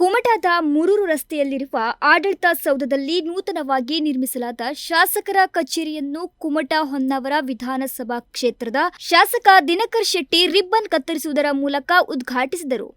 ಕುಮಟಾದ ಮುರೂರು ರಸ್ತೆಯಲ್ಲಿರುವ ಆಡಳಿತ ಸೌಧದಲ್ಲಿ ನೂತನವಾಗಿ ನಿರ್ಮಿಸಲಾದ ಶಾಸಕರ ಕಚೇರಿಯನ್ನು ಕುಮಟಾ ಹೊನ್ನಾವರ ವಿಧಾನಸಭಾ ಕ್ಷೇತ್ರದ ಶಾಸಕ ದಿನಕರ್ ಶೆಟ್ಟಿ ರಿಬ್ಬನ್ ಕತ್ತರಿಸುವುದರ ಮೂಲಕ ಉದ್ಘಾಟಿಸಿದರು.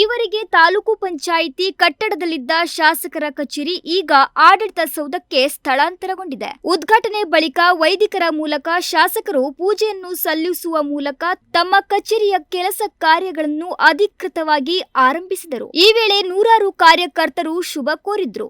ಈವರೆಗೆ ತಾಲೂಕು ಪಂಚಾಯಿತಿ ಕಟ್ಟಡದಲ್ಲಿದ್ದ ಶಾಸಕರ ಕಚೇರಿ ಈಗ ಆಡಳಿತ ಸೌಧಕ್ಕೆ ಸ್ಥಳಾಂತರಗೊಂಡಿದೆ. ಉದ್ಘಾಟನೆ ಬಳಿಕ ವೈದಿಕರ ಮೂಲಕ ಶಾಸಕರು ಪೂಜೆಯನ್ನು ಸಲ್ಲಿಸುವ ಮೂಲಕ ತಮ್ಮ ಕಚೇರಿಯ ಕೆಲಸ ಕಾರ್ಯಗಳನ್ನು ಅಧಿಕೃತವಾಗಿ ಆರಂಭಿಸಿದರು. ಈ ವೇಳೆ ನೂರಾರು ಕಾರ್ಯಕರ್ತರು ಶುಭ ಕೋರಿದ್ರು.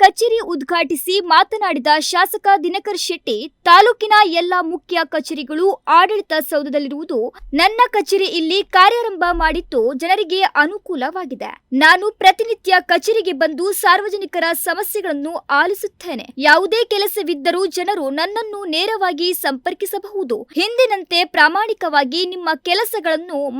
ಕಚೇರಿ ಉದ್ಘಾಟಿಸಿ ಮಾತನಾಡಿದ ಶಾಸಕ ದಿನಕರ್ ಶೆಟ್ಟಿ, ತಾಲೂಕಿನ ಎಲ್ಲ ಮುಖ್ಯ ಕಚೇರಿಗಳು ಆಡಳಿತ ಸೌಧದಲ್ಲಿರುವುದು ನನ್ನ ಕಚೇರಿ ಇಲ್ಲಿ ಕಾರ್ಯಾರಂಭ ಮಾಡಿದ್ದು ಜನರಿಗೆ ಅನುಕೂಲವಾಗಿದೆ. ನಾನು ಪ್ರತಿನಿತ್ಯ ಕಚೇರಿಗೆ ಬಂದು ಸಾರ್ವಜನಿಕರ ಸಮಸ್ಯೆಗಳನ್ನು ಆಲಿಸುತ್ತೇನೆ. ಯಾವುದೇ ಕೆಲಸವಿದ್ದರೂ ಜನರು ನನ್ನನ್ನು ನೇರವಾಗಿ ಸಂಪರ್ಕಿಸಬಹುದು. ಹಿಂದಿನಂತೆ ಪ್ರಾಮಾಣಿಕವಾಗಿ ನಿಮ್ಮ ಕೆಲಸಗಳನ್ನು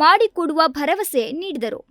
ಮಾಡಿಕೊಡುವ ಭರವಸೆ ನೀಡಿದರು.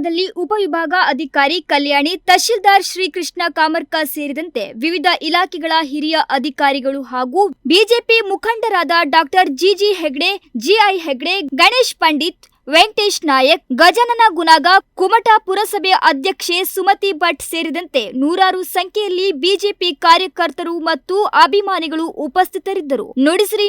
ಕಾರ್ಯಕ್ರಮದಲ್ಲಿ ಉಪವಿಭಾಗ ಅಧಿಕಾರಿ ಕಲ್ಯಾಣಿ, ತಹಶೀಲ್ದಾರ್ ಶ್ರೀಕೃಷ್ಣ ಕಾಮರ್ಕ ಸೇರಿದಂತೆ ವಿವಿಧ ಇಲಾಖೆಗಳ ಹಿರಿಯ ಅಧಿಕಾರಿಗಳು ಹಾಗೂ ಬಿಜೆಪಿ ಮುಖಂಡರಾದ doctor G G Hegde, G I Hegde, Ganesh Pandit, Venkatesh Naik, Gajanana Gunaga Kumta ಪುರಸಭೆ ಅಧ್ಯಕ್ಷೆ ಸುಮತಿ ಭಟ್ ಸೇರಿದಂತೆ ನೂರಾರು ಸಂಖ್ಯೆಯಲ್ಲಿ ಬಿಜೆಪಿ ಕಾರ್ಯಕರ್ತರು ಮತ್ತು ಅಭಿಮಾನಿಗಳು ಉಪಸ್ಥಿತರಿದ್ದರು. Nudisiri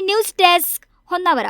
news desk Honnavar.